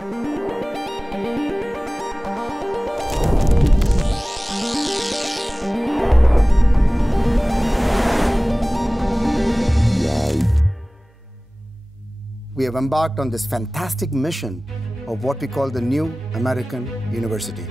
we have embarked on this fantastic mission of what we call the New American University.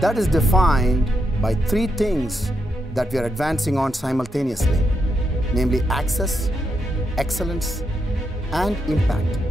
That is defined by three things that we are advancing on simultaneously, namely access, excellence, and impact.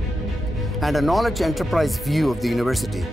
And a knowledge enterprise view of the university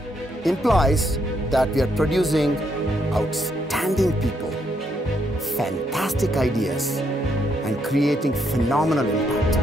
implies that we are producing outstanding people, fantastic ideas, and creating phenomenal impact.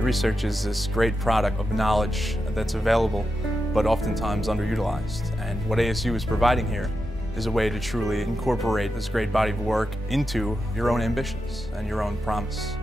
Research is this great product of knowledge that's available, but oftentimes underutilized. And what ASU is providing here is a way to truly incorporate this great body of work into your own ambitions and your own promise.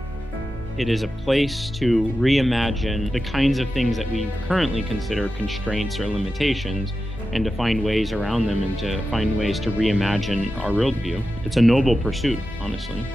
It is a place to reimagine the kinds of things that we currently consider constraints or limitations and to find ways around them and to find ways to reimagine our worldview. It's a noble pursuit, honestly.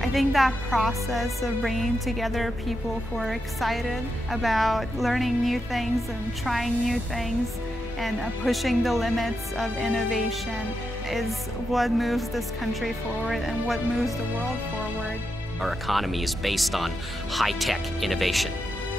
I think that process of bringing together people who are excited about learning new things and trying new things and uh, pushing the limits of innovation is what moves this country forward and what moves the world forward. Our economy is based on high-tech innovation,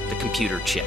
the computer chip.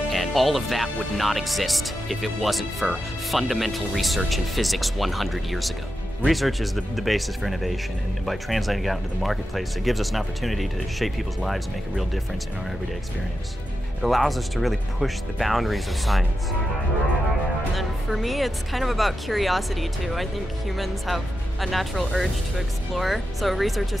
And all of that would not exist if it wasn't for fundamental research in physics 100 years ago. Research is the, the, basis for innovation, and by translating it out into the marketplace, it gives us an opportunity to shape people's lives and make a real difference in our everyday experience. It allows us to really push the boundaries of science. And then for me, it's kind of about curiosity too. I think humans have a natural urge to explore, so research is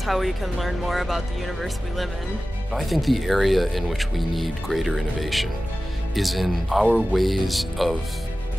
how we can learn more about the universe we live in. I think the area in which we need greater innovation is in our ways of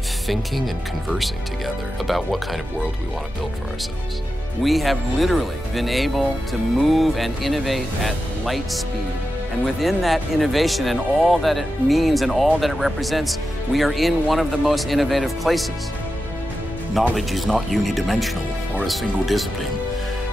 thinking and conversing together about what kind of world we want to build for ourselves. We have literally been able to move and innovate at light speed. And within that innovation and all that it means and all that it represents, we are in one of the most innovative places. Knowledge is not unidimensional or a single discipline.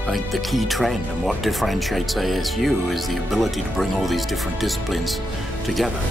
I think the key trend and what differentiates ASU is the ability to bring all these different disciplines together.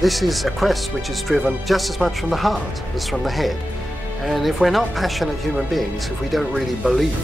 This is a quest which is driven just as much from the heart as from the head. And if we're not passionate human beings, if we don't really believe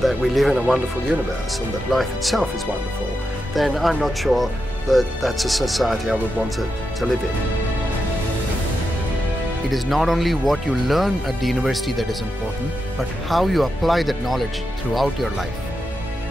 that we live in a wonderful universe and that life itself is wonderful, then I'm not sure that that's a society I would want to, to live in. It is not only what you learn at the university that is important, but how you apply that knowledge throughout your life.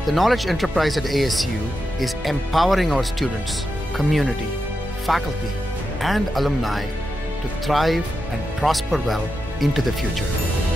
The knowledge enterprise at ASU is empowering our students, community, faculty, and alumni to thrive and prosper well into the future.